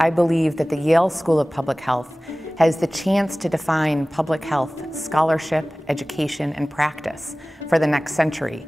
I believe that the Yale School of Public Health has the chance to define public health scholarship, education, and practice for the next century,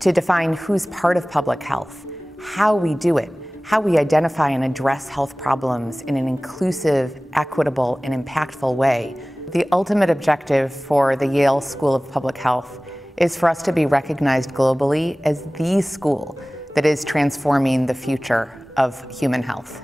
to define who's part of public health, how we do it, how we identify and address health problems in an inclusive, equitable, and impactful way. The ultimate objective for the Yale School of Public Health is for us to be recognized globally as the school that is transforming the future of human health.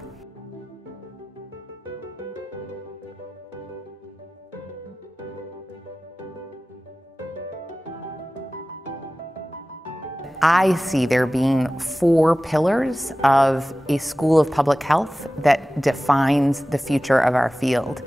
I see there being four pillars of a school of public health that defines the future of our field.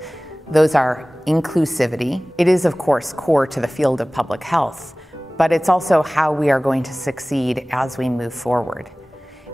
Those are inclusivity. It is, of course, core to the field of public health, but it's also how we are going to succeed as we move forward.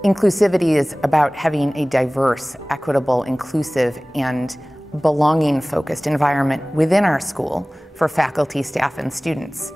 Inclusivity is about having a diverse, equitable, inclusive, and belonging focused environment within our school for faculty, staff, and students.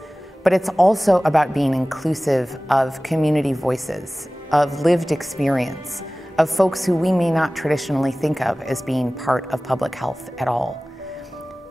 But it's also about being inclusive of community voices, of lived experience, of folks who we may not traditionally think of as being part of public health at all.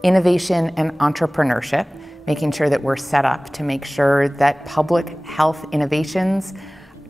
Innovation and entrepreneurship, making sure that we're set up to make sure that public health innovations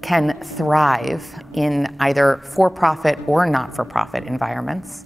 can thrive in either for-profit or not-for-profit environments.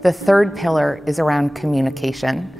The third pillar is around communication.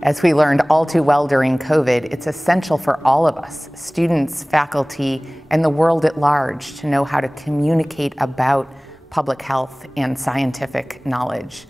As we learned all too well during COVID, it's essential for all of us, students, faculty, and the world at large, to know how to communicate about public health and scientific knowledge.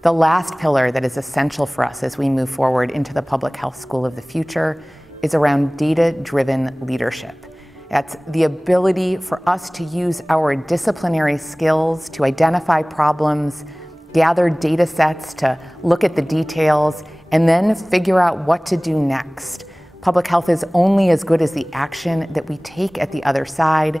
The last pillar that is essential for us as we move forward into the public health school of the future is around data-driven leadership. That's the ability for us to use our disciplinary skills to identify problems, gather data sets to look at the details, and then figure out what to do next. Public health is only as good as the action that we take at the other side,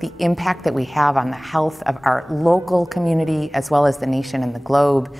the impact that we have on the health of our local community as well as the nation and the globe.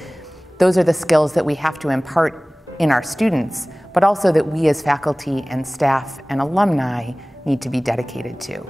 Those are the skills that we have to impart in our students, but also that we as faculty and staff and alumni need to be dedicated to.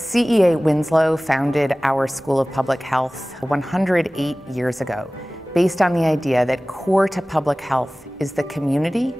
CEA Winslow founded our School of Public Health 108 years ago, based on the idea that core to public health is the community,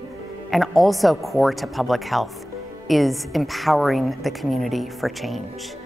and also core to public health is empowering the community for change.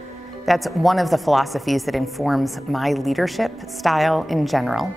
That's one of the philosophies that informs my leadership style in general,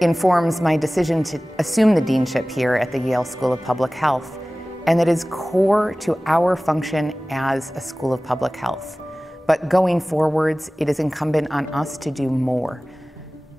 informs my decision to assume the deanship here at the Yale School of Public Health, and that is core to our function as a School of Public Health. But going forwards, it is incumbent on us to do more.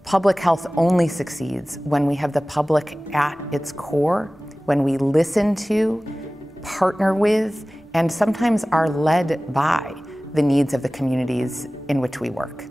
Public health only succeeds when we have the public at its core, when we listen to, partner with, and sometimes are led by the needs of the communities in which we work.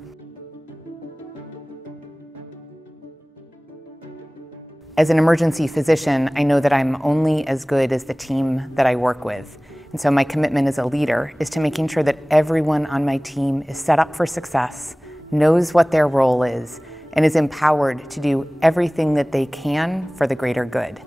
As an emergency physician, I know that I'm only as good as the team that I work with. And so my commitment as a leader is to making sure that everyone on my team is set up for success, knows what their role is, and is empowered to do everything that they can for the greater good.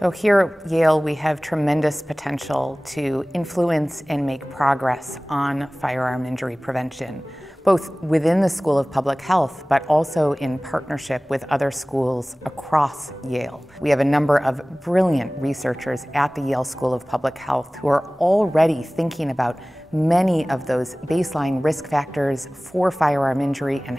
So here at Yale, we have tremendous potential to influence and make progress on firearm injury prevention both within the School of Public Health, but also in partnership with other schools across Yale. We have a number of brilliant researchers at the Yale School of Public Health who are already thinking about many of those baseline risk factors for firearm injury and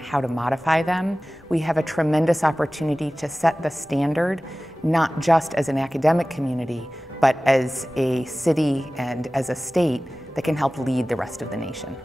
how to modify them. We have a tremendous opportunity to set the standard, not just as an academic community, but as a city and as a state that can help lead the rest of the nation.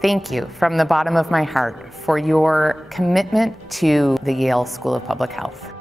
Thank you from the bottom of my heart for your commitment to the Yale School of Public Health.